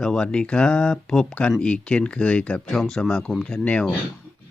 สวัสดีครับ พบกันอีกเช่นเคยกับช่องสมาคมชาแนล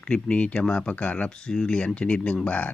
คลิปนี้จะมาประกาศรับซื้อเหรียญชนิดหนึ่งบาท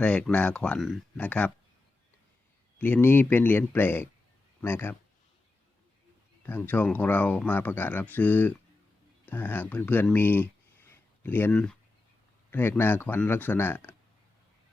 แรกนาขวัญนะครับ เหรียญนี้เป็นเหรียญแปลกนะครับ ทางช่องของเรามาประกาศรับซื้อ ถ้าหากเพื่อนๆมีเหรียญแรกนาขวัญลักษณะ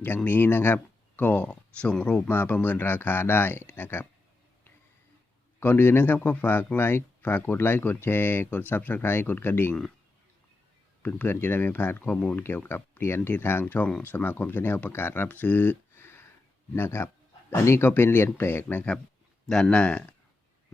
อย่างนี้นะครับ ก็ส่งรูปมาประเมินราคาได้นะครับ ก่อนอื่นนะครับก็ฝากไลค์ฝากกดไลค์กดแชร์กด Subscribe กดกระดิ่ง เพื่อนๆจะได้ไม่พลาดข้อมูลเกี่ยวกับเหรียญที่ทางช่องสมาคมชาแนลประกาศรับซื้อนะครับ อันนี้ก็เป็นเหรียญแปลกนะครับ ด้านหน้า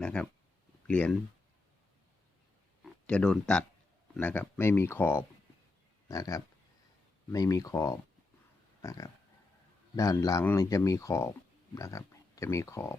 นะครับเหรียญจะโดนตัดนะครับ ไม่มีขอบนะครับ ไม่มีขอบนะครับ ด้านหลังนี่จะมีขอบนะครับ จะมีขอบ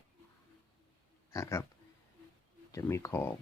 นะครับ จะมีขอบ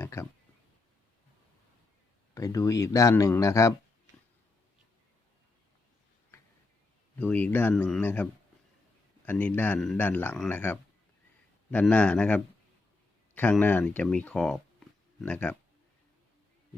นะครับ ไปดูอีกด้านหนึ่งนะครับ ดูอีกด้านหนึ่งนะครับ อันนี้ด้านด้านหลังนะครับ ด้านหน้านะครับ ข้างหน้านี่จะมีขอบนะครับ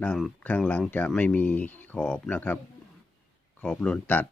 ด้านข้างหลังจะไม่มีขอบนะครับ ขอบโดนตัด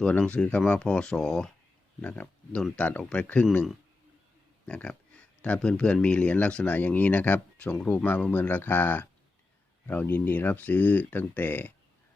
ตัวหนังสือคำว่าพศนะครับ โดนตัดออกไปครึ่งหนึ่งนะครับ ถ้าเพื่อนๆมีเหรียญลักษณะอย่างนี้นะครับ ส่งรูปมาประเมินราคา เรายินดีรับซื้อตั้งแต่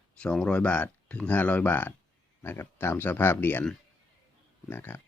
200 บาทถึง 500 บาทนะครับ ตามสภาพเหรียญนะครับ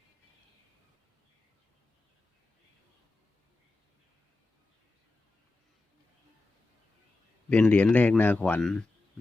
เป็นเหรียญแรกนาขวัญ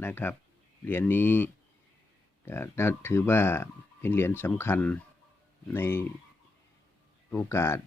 นะครับ เหรียญนี้ก็ถือว่าเป็นเหรียญสำคัญในโอกาส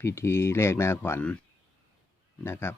พิธีแรกนาขวัญนะครับ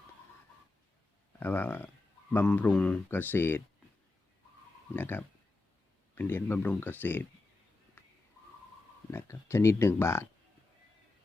ว่าบำรุงเกษตรนะครับ เป็นเหรียญบำรุงเกษตรนะครับชนิดหนึ่งบาท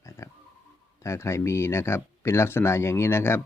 นะครับ ถ้าใครมีนะครับ เป็นลักษณะอย่างนี้นะครับ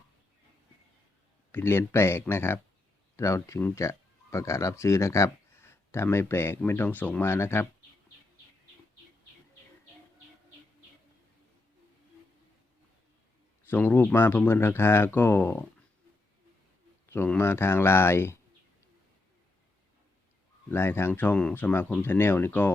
เป็นเหรียญแปลกนะครับ เราถึงจะประกาศรับซื้อนะครับ ถ้าไม่แปลกไม่ต้องส่งมานะครับ ส่งรูปมาประเมินราคาก็ ส่งมาทางไลน์ไลน์ทางช่องสมาคมชาแนลนี่ก็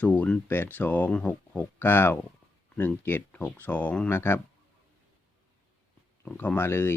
ศูนย์แปดสองหกหกเก้าหนึ่งเจ็ดหกสองนะครับส่งเข้ามาเลย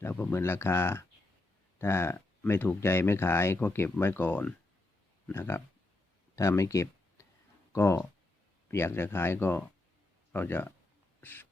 แล้วประเมินราคา ถ้าไม่ถูกใจไม่ขายก็เก็บไว้ก่อนนะครับ ถ้าไม่เก็บก็อยากจะขายก็เราจะ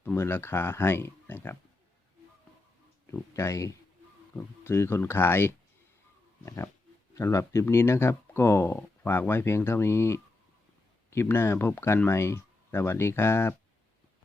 ประเมินราคาให้นะครับ ถูกใจซื้อคนขายนะครับสำหรับคลิปนี้นะครับ ก็ฝากไว้เพียงเท่านี้ คลิปหน้าพบกันใหม่ สวัสดีครับ